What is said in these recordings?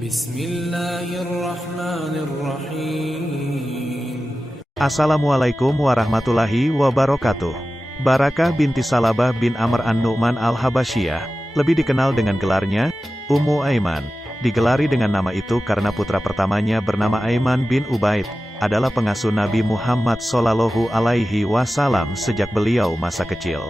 Bismillahirrahmanirrahim. Assalamualaikum warahmatullahi wabarakatuh. Barakah binti Salabah bin Amr An-Nu'man Al-Habasyiah, lebih dikenal dengan gelarnya, Ummu Aiman. Digelari dengan nama itu karena putra pertamanya bernama Aiman bin Ubaid, adalah pengasuh Nabi Muhammad Sallallahu Alaihi Wasallam sejak beliau masa kecil.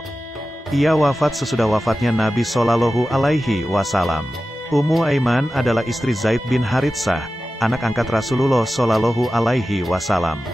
Ia wafat sesudah wafatnya Nabi Sallallahu Alaihi Wasallam. Ummu Aiman adalah istri Zaid bin Haritsah, anak angkat Rasulullah Sallallahu Alaihi Wasallam.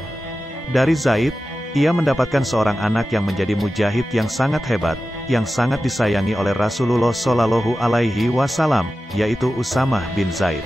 Dari Zaid, ia mendapatkan seorang anak yang menjadi mujahid yang sangat hebat, yang sangat disayangi oleh Rasulullah Shallallahu Alaihi Wasallam, yaitu Usamah bin Zaid.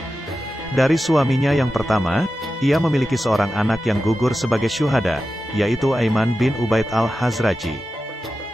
Dari suaminya yang pertama, ia memiliki seorang anak yang gugur sebagai syuhada, yaitu Aiman bin Ubaid al-Hazraji.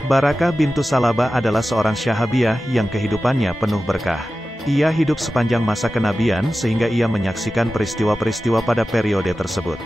Barakah bintu Salaba adalah seorang syahabiah yang kehidupannya penuh berkah. Ia hidup sepanjang masa kenabian sehingga ia menyaksikan peristiwa-peristiwa pada periode tersebut.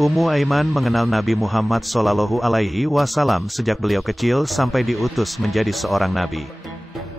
Ummu Aiman mengenal Nabi Muhammad Shallallahu Alaihi Wasallam sejak beliau kecil sampai diutus menjadi seorang nabi.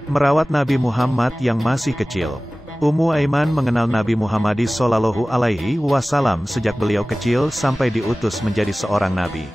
Merawat Nabi Muhammad yang masih kecil. Ummu Aiman mengenal Nabi Muhammad Shallallahu Alaihi Wasallam sejak beliau kecil sampai diutus menjadi seorang nabi.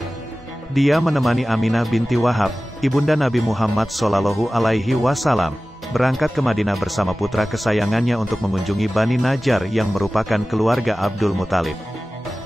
Dia menemani Aminah binti Wahab, ibunda Nabi Muhammad Shallallahu Alaihi Wasallam, berangkat ke Madinah bersama putra kesayangannya untuk mengunjungi Bani Najjar yang merupakan keluarga Abdul Muthalib.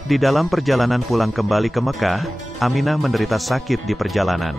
Di dalam perjalanan pulang kembali ke Mekah, Aminah menderita sakit di perjalanan.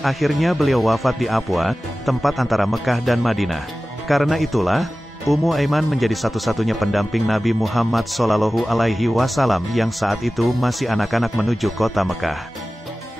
Akhirnya beliau wafat di Apwa, tempat antara Mekah dan Madinah. Karena itulah, Ummu Aiman menjadi satu-satunya pendamping Nabi Muhammad Wasallam yang saat itu masih anak-anak menuju kota Mekah.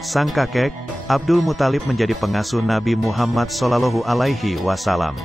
Sang kakek, Abdul Muthalib menjadi pengasuh Nabi Muhammad Shallallahu Alaihi Wasallam.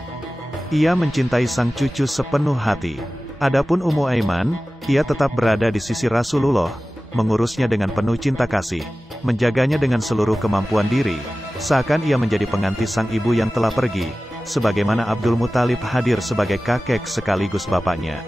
Ia mencintai sang cucu sepenuh hati. Adapun Ummu Aiman, ia tetap berada di sisi Rasulullah, mengurusnya dengan penuh cinta kasih, menjaganya dengan seluruh kemampuan diri, seakan ia menjadi penganti sang ibu yang telah pergi, sebagaimana Abdul Muthalib hadir sebagai kakek sekaligus bapaknya.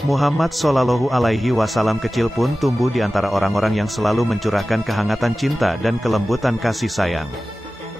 Muhammad Shallallahu Alaihi Wasallam kecil pun tumbuh di antara orang-orang yang selalu mencurahkan kehangatan cinta dan kelembutan kasih sayang.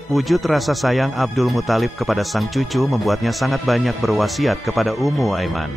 Wujud rasa sayang Abdul Muthalib kepada sang cucu membuatnya sangat banyak berwasiat kepada Ummu Aiman.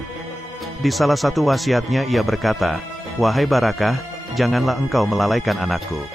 Di salah satu wasiatnya ia berkata, Wahai Barakah, janganlah engkau melalaikan anakku.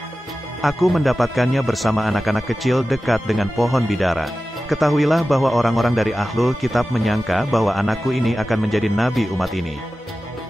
Aku mendapatkannya bersama anak-anak kecil dekat dengan pohon bidara. Ketahuilah bahwa orang-orang dari Ahlul Kitab menyangka bahwa anakku ini akan menjadi nabi umat ini.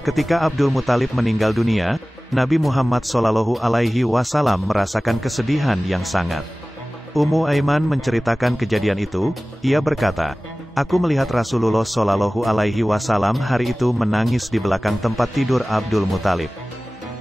Ketika Abdul Muthalib meninggal dunia, Nabi Muhammad Shallallahu Alaihi Wasallam merasakan kesedihan yang sangat. Ummu Aiman menceritakan kejadian itu, ia berkata, Aku melihat Rasulullah Shallallahu Alaihi Wasallam hari itu menangis di belakang tempat tidur Abdul Muthalib.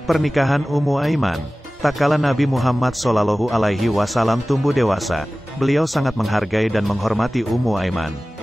Pernikahan Ummu Aiman. Tak kala Nabi Muhammad Shallallahu Alaihi Wasallam tumbuh dewasa, beliau sangat menghargai dan menghormati Ummu Aiman.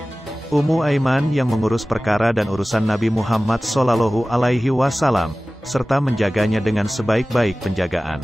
Ummu Aiman yang mengurus perkara dan urusan Nabi Muhammad Shallallahu Alaihi Wasallam, serta menjaganya dengan sebaik-baik penjagaan.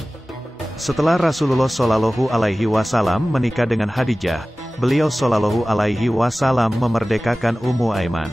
Setelah Rasulullah Shallallahu Alaihi Wasallam menikah dengan Hadijah, beliau Shallallahu Alaihi Wasallam memerdekakan Ummu Aiman.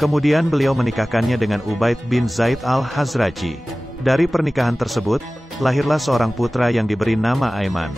Kemudian beliau menikahkannya dengan Ubaid bin Zaid al-Hazraji. Dari pernikahan tersebut, lahirlah seorang putra yang diberi nama Aiman.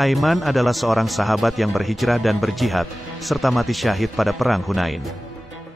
Aiman adalah seorang sahabat yang berhijrah dan berjihad, serta mati syahid pada Perang Hunain.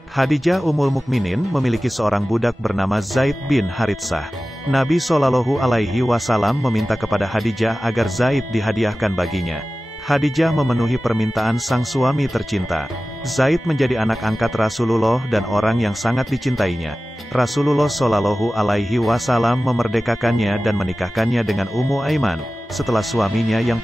Hadijah Ummul Mukminin memiliki seorang budak bernama Zaid bin Haritsah. Nabi Shallallahu Alaihi Wasallam meminta kepada Hadijah agar Zaid dihadiahkan baginya. Hadijah memenuhi permintaan sang suami tercinta. Zaid menjadi anak angkat Rasulullah dan orang yang sangat dicintainya. Rasulullah Shallallahu Alaihi Wasallam memerdekakannya dan menikahkannya dengan Ummu Aiman, setelah suaminya yang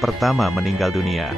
pertama meninggal dunia.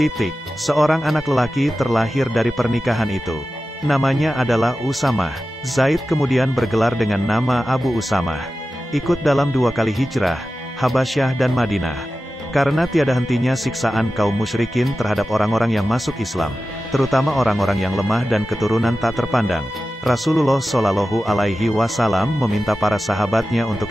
Titik. Seorang anak lelaki terlahir dari pernikahan itu. Namanya adalah Usamah. Zaid kemudian bergelar dengan nama Abu Usamah. Ikut dalam dua kali hijrah, Habasyah dan Madinah. Karena tiada hentinya siksaan kaum musyrikin terhadap orang-orang yang masuk Islam, terutama orang-orang yang lemah dan keturunan tak terpandang, Rasulullah Shallallahu Alaihi Wasallam meminta para sahabatnya untuk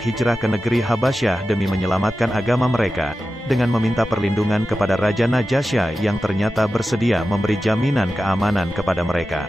hijrah ke negeri Habasyah demi menyelamatkan agama mereka, dengan meminta perlindungan kepada Raja Najasya yang ternyata bersedia memberi jaminan keamanan kepada mereka.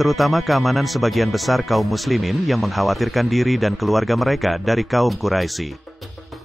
Terutama keamanan sebagian besar kaum muslimin yang mengkhawatirkan diri dan keluarga mereka dari kaum Quraisy.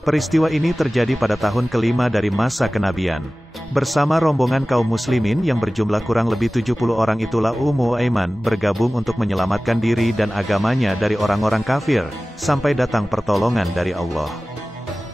Peristiwa ini terjadi pada tahun kelima dari masa kenabian. Bersama rombongan kaum muslimin yang berjumlah kurang lebih 70 orang itulah Ummu Aiman bergabung untuk menyelamatkan diri dan agamanya dari orang-orang kafir, sampai datang pertolongan dari Allah.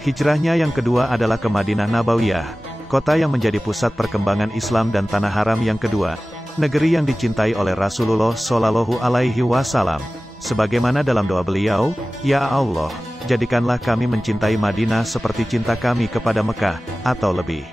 Hijrahnya yang kedua adalah ke Madinah Nabawiyah, kota yang menjadi pusat perkembangan Islam dan tanah haram yang kedua, negeri yang dicintai oleh Rasulullah Shallallahu Alaihi Wasallam. Sebagaimana dalam doa beliau, Ya Allah, jadikanlah kami mencintai Madinah seperti cinta kami kepada Mekah, atau lebih.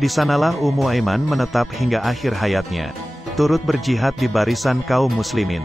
Di sanalah Ummu Aiman menetap hingga akhir hayatnya. Turut berjihad di barisan kaum muslimin.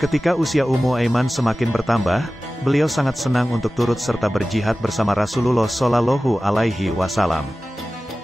Ketika usia Ummu Aiman semakin bertambah, beliau sangat senang untuk turut serta berjihad bersama Rasulullah Shallallahu Alaihi Wasallam.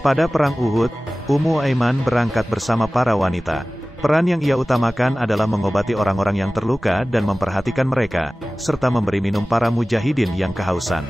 Pada perang Uhud, Ummu Aiman berangkat bersama para wanita. Peran yang ia utamakan adalah mengobati orang-orang yang terluka dan memperhatikan mereka, serta memberi minum para mujahidin yang kehausan.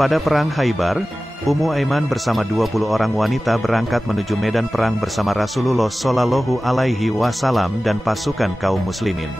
Pada Perang Haibar, Ummu Aiman bersama 20 orang wanita berangkat menuju medan perang bersama Rasulullah Shallallahu Alaihi Wasallam dan pasukan kaum muslimin.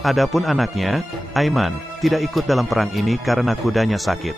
Adapun anaknya, Aiman, tidak ikut dalam perang ini karena kudanya sakit.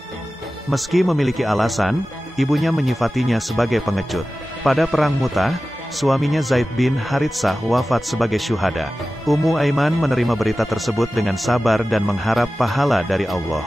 Meski memiliki alasan, ibunya menyifatinya sebagai pengecut. Pada Perang Mutah, suaminya Zaid bin Haritsah wafat sebagai syuhada. Ummu Aiman menerima berita tersebut dengan sabar dan mengharap pahala dari Allah.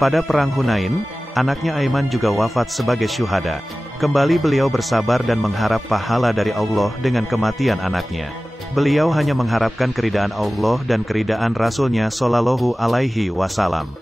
Pada Perang Hunain, anaknya Aiman juga wafat sebagai syuhada. Kembali beliau bersabar dan mengharap pahala dari Allah dengan kematian anaknya. Beliau hanya mengharapkan keridaan Allah dan keridaan Rasulnya Shallallahu Alaihi Wasallam.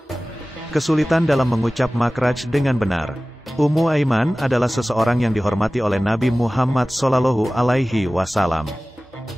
Kesulitan dalam mengucap makraj dengan benar. Ummu Aiman adalah seseorang yang dihormati oleh Nabi Muhammad Sallallahu Alaihi Wasallam.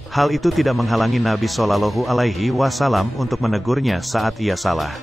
Hal itu tidak menghalangi Nabi Sallallahu Alaihi Wasallam untuk menegurnya saat ia salah.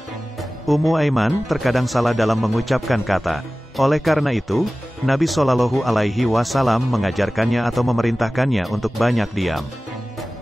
Ummu Aiman terkadang salah dalam mengucapkan kata. Oleh karena itu, Nabi Sallallahu Alaihi Wasallam mengajarkannya atau memerintahkannya untuk banyak diam.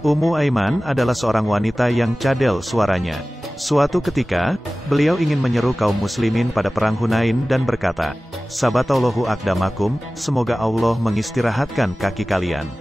Ummu Aiman adalah seorang wanita yang cadel suaranya. Suatu ketika, beliau ingin menyeru kaum muslimin pada perang Hunain dan berkata, Sabatallahu akdamakum, semoga Allah mengistirahatkan kaki kalian.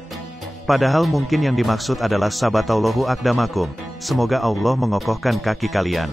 Padahal mungkin yang dimaksud adalah sabatallahu akdamakum, semoga Allah mengokohkan kaki kalian.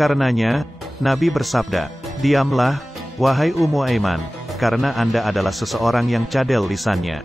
Karenanya, Nabi bersabda, Diamlah, wahai Ummu Aiman, karena Anda adalah seseorang yang cadel lisannya.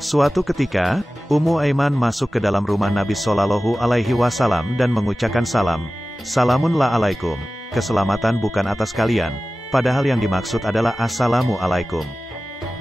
Suatu ketika, Ummu Aiman masuk ke dalam rumah Nabi Shallallahu Alaihi Wasallam dan mengucapkan salam, Salamun la alaikum, keselamatan bukan atas kalian, padahal yang dimaksud adalah Assalamu alaikum.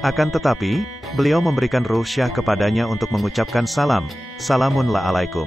Akan tetapi, beliau memberikan rusyah kepadanya untuk mengucapkan salam, Salamun la alaikum.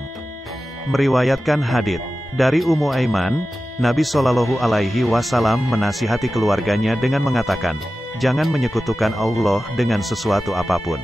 Meriwayatkan hadith dari Ummu Aiman, Nabi Shallallahu Alaihi Wasallam menasihati keluarganya dengan mengatakan, jangan menyekutukan Allah dengan sesuatu apa pun.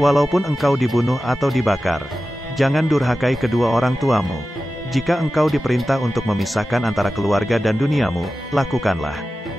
Walaupun engkau dibunuh atau dibakar, jangan durhakai kedua orang tuamu. Jika engkau diperintah untuk memisahkan antara keluarga dan duniamu, lakukanlah.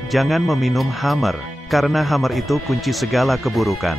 Jangan meminum hammer, karena hammer itu kunci segala keburukan.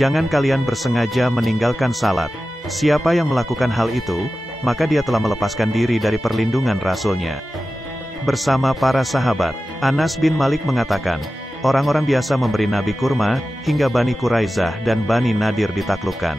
Jangan kalian bersengaja meninggalkan salat. Siapa yang melakukan hal itu, maka dia telah melepaskan diri dari perlindungan Rasulnya. Bersama para sahabat, Anas bin Malik mengatakan, orang-orang biasa memberi Nabi kurma, hingga Bani Quraizah dan Bani Nadir ditaklukkan.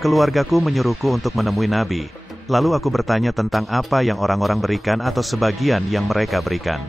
Keluargaku menyuruhku untuk menemui Nabi, lalu aku bertanya tentang apa yang orang-orang berikan atau sebagian yang mereka berikan.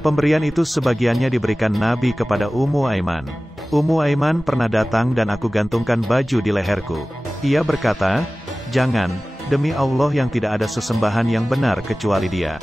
Pemberian itu sebagiannya diberikan Nabi kepada Ummu Aiman. Ummu Aiman pernah datang dan aku gantungkan baju di leherku. Ia berkata, Jangan, demi Allah yang tidak ada sesembahan yang benar kecuali dia.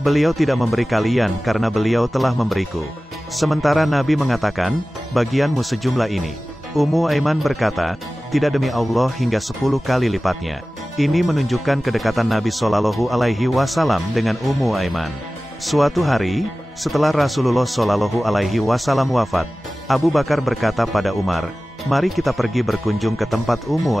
Beliau tidak memberi kalian karena beliau telah memberiku. Sementara Nabi mengatakan, bagianmu sejumlah ini. Ummu Aiman berkata, tidak demi Allah hingga sepuluh kali lipatnya. Ini menunjukkan kedekatan Nabi Shallallahu Alaihi Wasallam dengan Ummu Aiman. Suatu hari, setelah Rasulullah Shallallahu Alaihi Wasallam wafat, Abu Bakar berkata pada Umar, "Mari kita pergi berkunjung ke tempat Ummu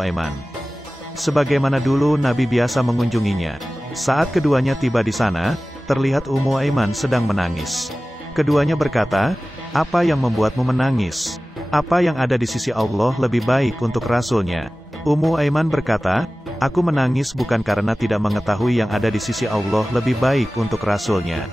Aiman." Sebagaimana dulu Nabi biasa mengunjunginya. Saat keduanya tiba di sana, terlihat Ummu Aiman sedang menangis. Keduanya berkata, "Apa yang membuatmu menangis? Apa yang ada di sisi Allah lebih baik untuk Rasulnya?" Ummu Aiman berkata, Aku menangis bukan karena tidak mengetahui yang ada di sisi Allah lebih baik untuk Rasulnya.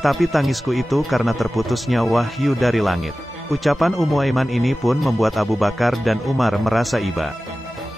Tapi tangisku itu karena terputusnya wahyu dari langit. Ucapan Ummu Aiman ini pun membuat Abu Bakar dan Umar merasa iba.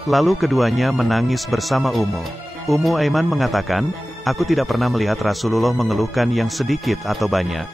Lalu keduanya menangis bersama Ummu. Ummu Aiman mengatakan, Aku tidak pernah melihat Rasulullah mengeluhkan yang sedikit atau banyak.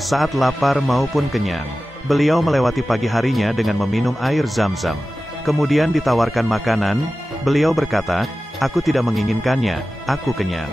Saat lapar maupun kenyang. Beliau melewati pagi harinya dengan meminum air zam-zam. Kemudian ditawarkan makanan, beliau berkata, Aku tidak menginginkannya, aku kenyang.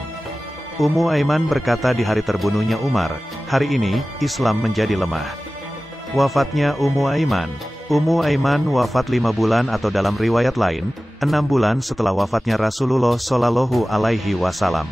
Ummu Aiman berkata di hari terbunuhnya Umar, hari ini, Islam menjadi lemah. Wafatnya Ummu Aiman Ummu Aiman wafat lima bulan atau dalam riwayat lain, enam bulan setelah wafatnya Rasulullah Shallallahu Alaihi Wasallam.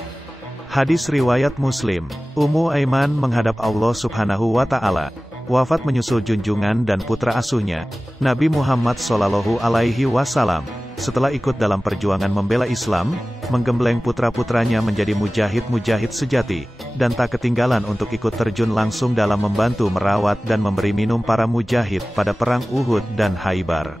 Hadis riwayat Muslim, Ummu Aiman menghadap Allah Subhanahu wa Ta'ala, wafat menyusul junjungan dan putra asuhnya, Nabi Muhammad Shallallahu Alaihi Wasallam. Setelah ikut dalam perjuangan membela Islam, menggembleng putra-putranya menjadi mujahid-mujahid sejati, dan tak ketinggalan untuk ikut terjun langsung dalam membantu merawat dan memberi minum para mujahid pada perang Uhud dan Haibar.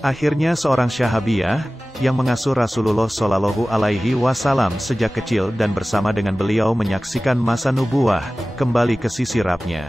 Akhirnya seorang syahabiyah, yang mengasuh Rasulullah Shallallahu Alaihi Wasallam sejak kecil dan bersama dengan beliau menyaksikan masa nubuah, kembali ke sisi Rabnya.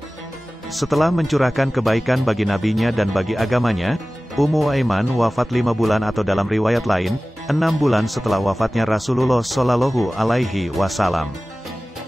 Setelah mencurahkan kebaikan bagi nabinya dan bagi agamanya, Ummu Aiman wafat lima bulan atau dalam riwayat lain, enam bulan setelah wafatnya Rasulullah Shallallahu Alaihi Wasallam.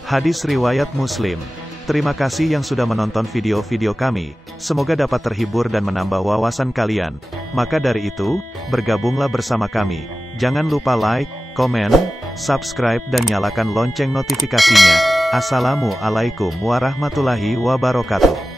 Hadis riwayat Muslim. Terima kasih yang sudah menonton video-video kami. Semoga dapat terhibur dan menambah wawasan kalian. Maka dari itu, bergabunglah bersama kami. Jangan lupa like, komen, subscribe dan nyalakan lonceng notifikasinya. Assalamualaikum warahmatullahi wabarakatuh.